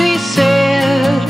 She said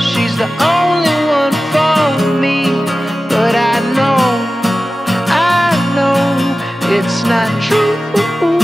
she's the only one for me, but I know, I know it's not true.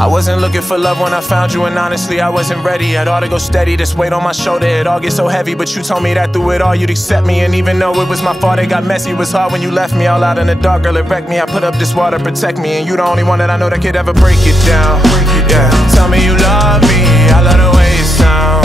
I wasn't looking for love when I found you, and honestly, I wasn't ready. I'd ought to go steady, this weight on my shoulder, it all gets so heavy. But you told me that through it all, you'd accept me. And even though it was my fault, it got messy. It was hard when you left me all out in the dark, girl, it wrecked me. I put up this wall to protect me, and you the only one that I know that could ever break it down. Yeah, tell me you love me, I love the way it sounds.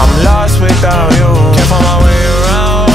I'm lost without you, can't find my way around.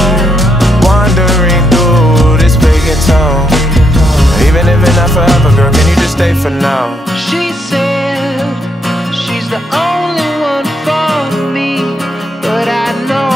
Wandering through this pagan town. Even if it's not forever, girl, can you stay for now. She said she's the only one for me, but I know,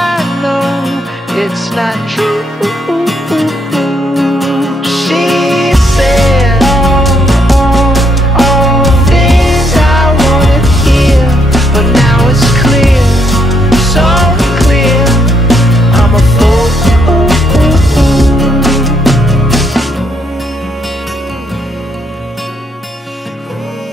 I know it's not true.